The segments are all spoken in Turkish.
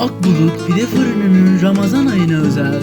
Akbulut Pide Fırını'nın Ramazan ayına özel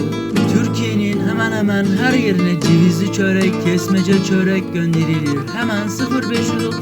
Türkiye'nin hemen hemen her yerine cevizli çörek, kesmece çörek gönderilir. Hemen 0530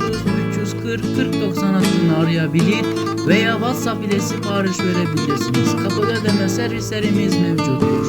340 4090 hattını arayabilir veya WhatsApp ile sipariş verebilirsiniz. Kapıda ödeme servislerimiz mevcuttur.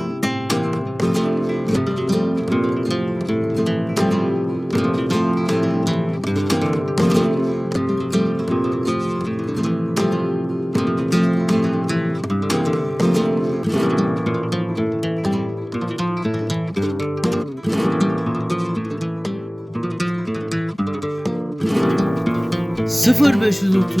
Sıfır 530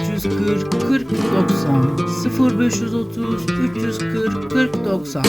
340 40 90 0530 340 40 90